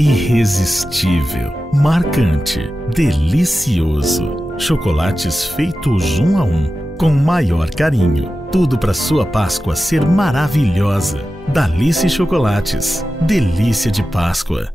irresistível, marcante, delicioso. Chocolates feitos um a um, com maior carinho. Tudo para sua Páscoa ser maravilhosa. Dalice Chocolates. Delícia de Páscoa.